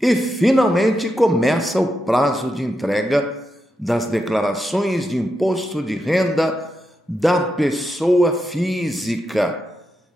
E finalmente começa o prazo de entrega das declarações de imposto de renda da pessoa física.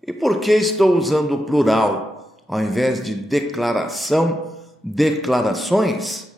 E por que estou usando o plural ao invés de declaração, declarações?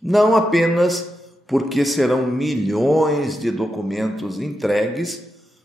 Não apenas porque serão milhões de documentos entregues,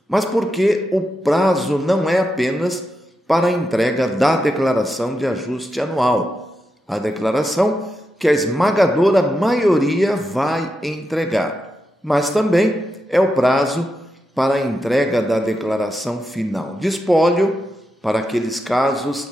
mas porque o prazo não é apenas para a entrega da declaração de ajuste anual a declaração que a esmagadora maioria vai entregar, mas também é o prazo para a entrega da declaração final de espólio para aqueles casos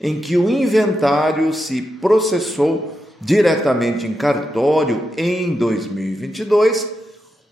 em que o inventário se processou diretamente em cartório em 2022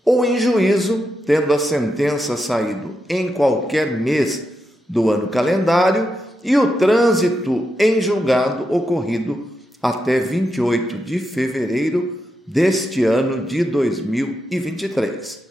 ou em juízo, tendo a sentença saído em qualquer mês do ano calendário e o trânsito em julgado ocorrido até 28 de fevereiro deste ano de 2023.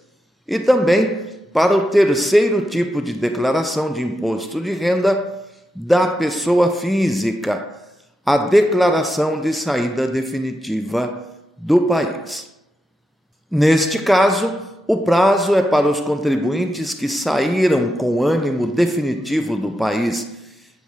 E também para o terceiro tipo de declaração de imposto de renda da pessoa física, a declaração de saída definitiva do país. Neste caso, o prazo é para os contribuintes que saíram com ânimo definitivo do país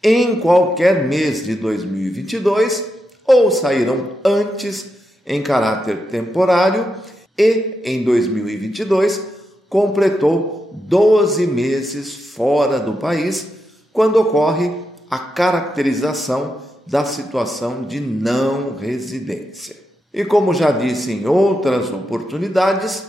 em qualquer mês de 2022 ou saíram antes em caráter temporário e em 2022 completou 12 meses fora do país quando ocorre a caracterização da situação de não residência. E como já disse em outras oportunidades,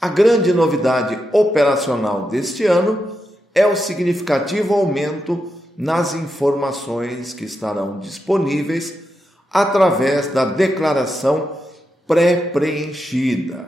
a grande novidade operacional deste ano é o significativo aumento nas informações que estarão disponíveis através da declaração pré-preenchida.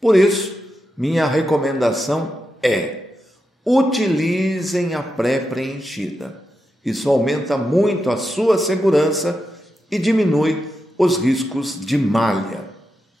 Por isso, minha recomendação é: utilizem a pré-preenchida. Isso aumenta muito a sua segurança e diminui os riscos de malha.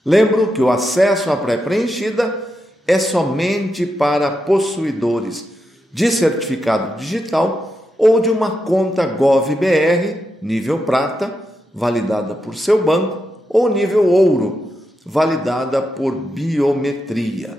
Lembro que o acesso à pré-preenchida é somente para possuidores de certificado digital ou de uma conta GovBR nível prata, validada por seu banco, ou nível ouro, validada por biometria.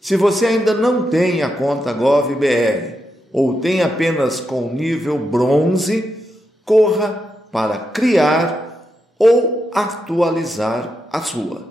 Se você ainda não tem a conta GovBR ou tem apenas com nível bronze, corra para criar ou atualizar a sua.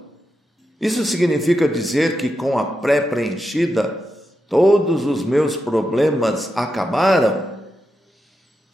Isso significa dizer que com a pré-preenchida todos os meus problemas acabaram?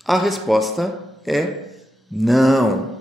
A resposta é não.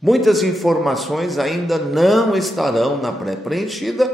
Muitas informações ainda não estarão na pré-preenchida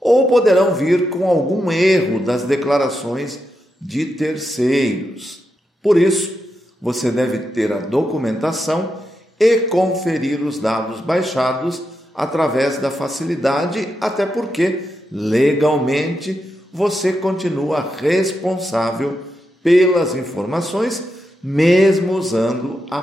ou poderão vir com algum erro das declarações de terceiros. Por isso, você deve ter a documentação e conferir os dados baixados através da facilidade, até porque, legalmente, você continua responsável pelas informações mesmo usando a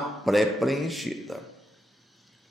pré-preenchida.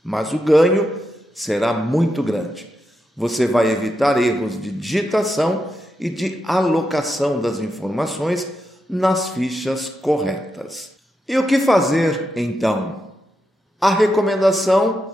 Mas o ganho será muito grande. Você vai evitar erros de digitação e de alocação das informações nas fichas corretas. E o que fazer então? A recomendação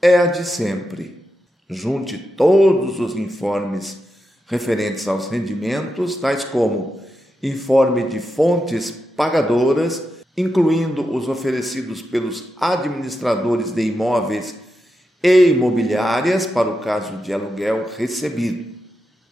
é a de sempre. Junte todos os informes referentes aos rendimentos, tais como informe de fontes pagadoras incluindo os oferecidos pelos administradores de imóveis e imobiliárias para o caso de aluguel recebido.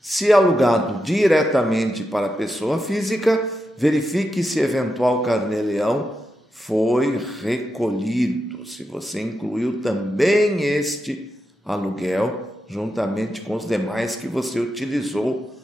Se alugado diretamente para pessoa física, verifique se eventual carnê-leão foi recolhido, se você incluiu também este aluguel juntamente com os demais que você utilizou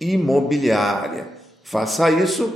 imobiliária. Faça isso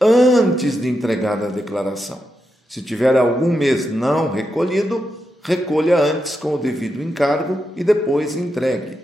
antes de entregar a declaração. Se tiver algum mês não recolhido, recolha antes com o devido encargo e depois entregue,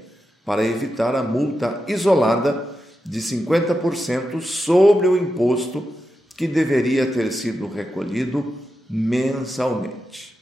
para evitar a multa isolada de 50% sobre o imposto que deveria ter sido recolhido mensalmente.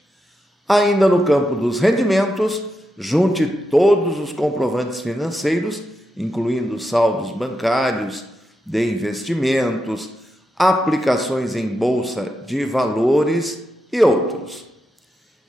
Ainda no campo dos rendimentos, junte todos os comprovantes financeiros, incluindo saldos bancários, de investimentos, aplicações em bolsa de valores e outros.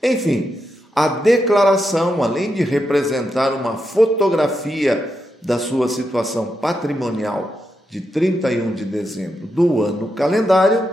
Enfim, a declaração, além de representar uma fotografia da sua situação patrimonial de 31 de dezembro do ano calendário,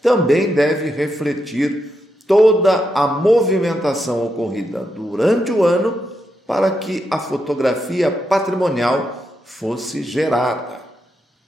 também deve refletir toda a movimentação ocorrida durante o ano para que a fotografia patrimonial fosse gerada.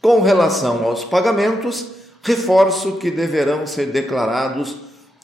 Com relação aos pagamentos, reforço que deverão ser declarados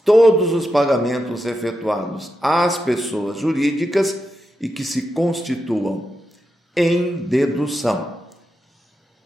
todos os pagamentos efetuados às pessoas jurídicas e que se constituam em dedução.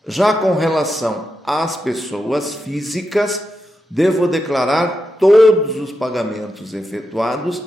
Já com relação às pessoas físicas, devo declarar todos os pagamentos efetuados,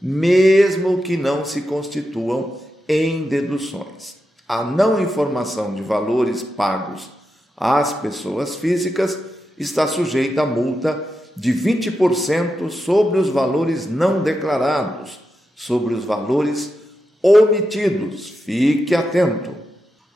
mesmo que não se constituam em deduções. A não informação de valores pagos às pessoas físicas está sujeita a multa de 20% sobre os valores não declarados, sobre os valores omitidos. Fique atento.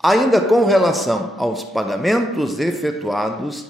Ainda com relação aos pagamentos efetuados,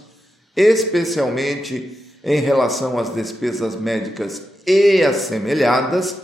especialmente em relação às despesas médicas e assemelhadas,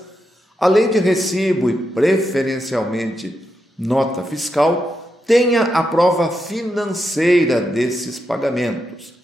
além de recibo e preferencialmente nota fiscal, tenha a prova financeira desses pagamentos.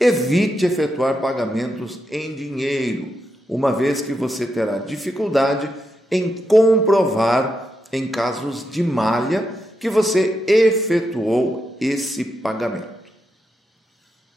Evite efetuar pagamentos em dinheiro, uma vez que você terá dificuldade em comprovar, em casos de malha, que você efetuou esse pagamento.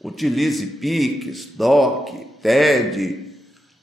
Utilize PIX, DOC, TED,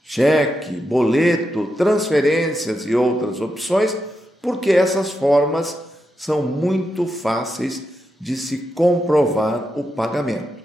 cheque, boleto, transferências e outras opções, porque essas formas são muito fáceis de se comprovar o pagamento.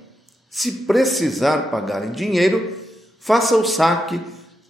Se precisar pagar em dinheiro, faça o saque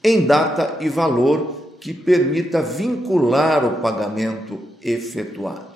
em data e valor que permita vincular o pagamento efetuado.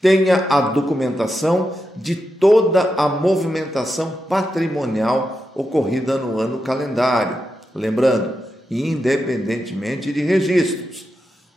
Tenha a documentação de toda a movimentação patrimonial ocorrida no ano calendário, lembrando, independentemente de registros,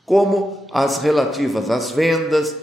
como as relativas às vendas,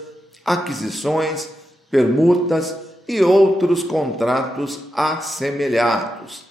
aquisições, permutas e outros contratos assemelhados.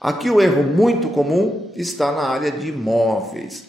Aqui o erro muito comum está na área de imóveis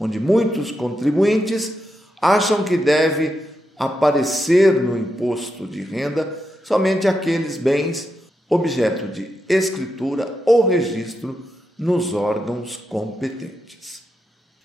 onde muitos contribuintes acham que deve aparecer no imposto de renda somente aqueles bens objeto de escritura ou registro nos órgãos competentes.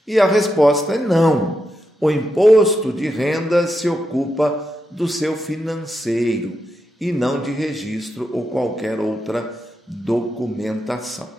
E a resposta é não. O imposto de renda se ocupa do seu financeiro e não de registro ou qualquer outra documentação.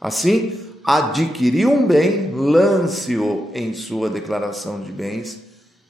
Assim, adquiriu um bem, lance-o em sua declaração de bens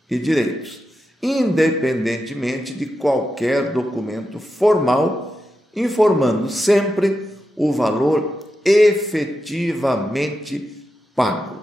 e direitos, independentemente de qualquer documento formal, informando sempre o valor efetivamente pago.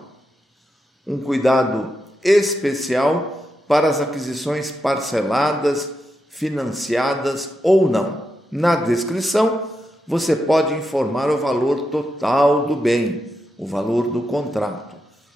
Um cuidado especial para as aquisições parceladas, financiadas ou não. Na descrição, você pode informar o valor total do bem, o valor do contrato.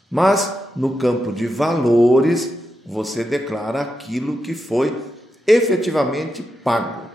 Mas no campo de valores, você declara aquilo que foi efetivamente pago.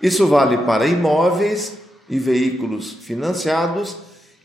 Isso vale para imóveis e veículos financiados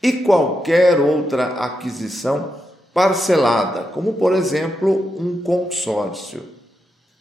e qualquer outra aquisição parcelada, como por exemplo um consórcio.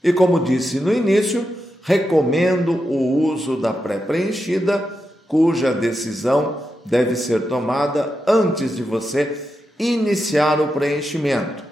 E como disse no início, recomendo o uso da pré-preenchida cuja decisão deve ser tomada antes de você iniciar o preenchimento.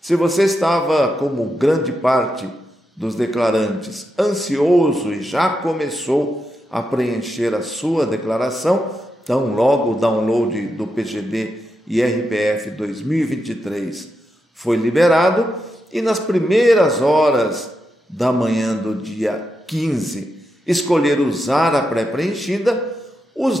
Se você estava, como grande parte dos declarantes, ansioso e já começou a preencher a sua declaração, então logo o download do PGD e RPF 2023 foi liberado e nas primeiras horas da manhã do dia 15 escolher usar a pré-preenchida, os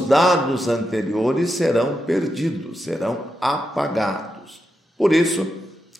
dados anteriores serão perdidos, serão apagados. Por isso,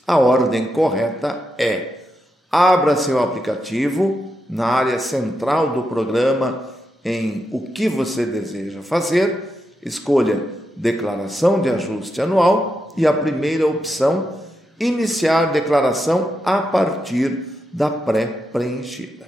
a ordem correta é: abra seu aplicativo na área central do programa em o que você deseja fazer, escolha declaração de ajuste anual e a primeira opção, iniciar declaração a partir da pré-preenchida.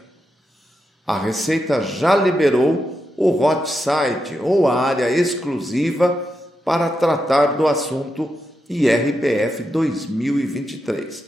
A Receita já liberou o hot site ou a área exclusiva para tratar do assunto IRPF 2023.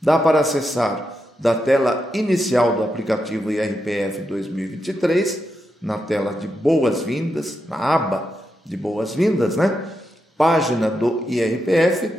Dá para acessar da tela inicial do aplicativo IRPF 2023, na tela de boas-vindas, na aba de boas-vindas, né? Página do IRPF,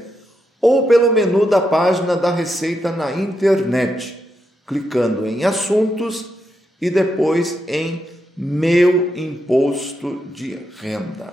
ou pelo menu da página da Receita na internet, clicando em Assuntos e depois em Meu Imposto de Renda.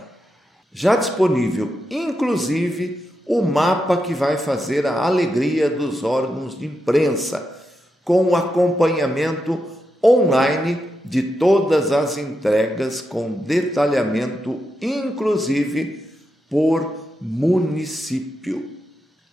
Já disponível, inclusive, o mapa que vai fazer a alegria dos órgãos de imprensa, com o acompanhamento online de todas as entregas, com detalhamento, inclusive por município.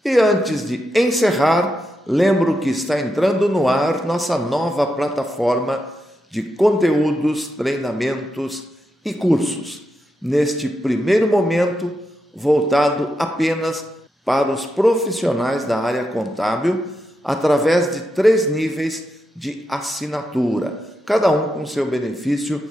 E antes de encerrar, lembro que está entrando no ar nossa nova plataforma de conteúdos, treinamentos e cursos. Neste primeiro momento, voltado apenas para os profissionais da área contábil, através de três níveis de assinatura, cada um com seu benefício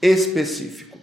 específico.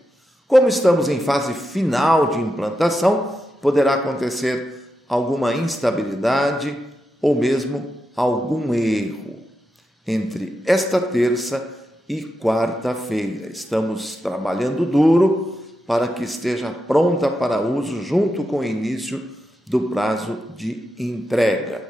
Como estamos em fase final de implantação, poderá acontecer alguma instabilidade ou mesmo algum erro entre esta terça e quarta-feira. Estamos trabalhando duro para que esteja pronta para uso junto com o início do prazo de entrega.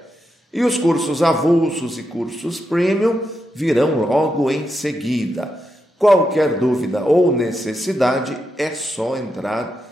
E os cursos avulsos e cursos premium virão logo em seguida. Qualquer dúvida ou necessidade é só entrar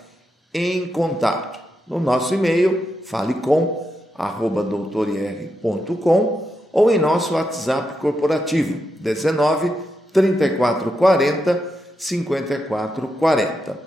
em contato no nosso e-mail falecom@doutorir.com ou em nosso WhatsApp corporativo 19 3440 5440.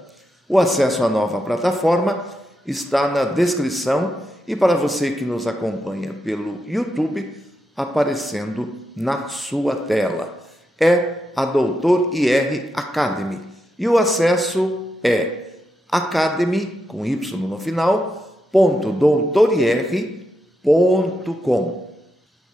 O acesso à nova plataforma está na descrição e para você que nos acompanha pelo YouTube, aparecendo na sua tela. É a Doutor IR Academy e o acesso é academy com y no final ponto doutorir.com.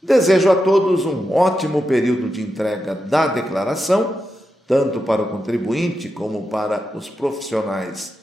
Desejo a todos um ótimo período de entrega da declaração tanto para o contribuinte como para os profissionais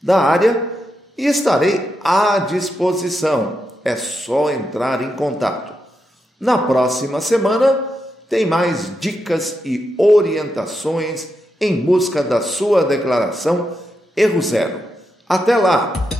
da área e estarei à disposição. É só entrar em contato. Na próxima semana tem mais dicas e orientações em busca da sua declaração Erro Zero. Até lá!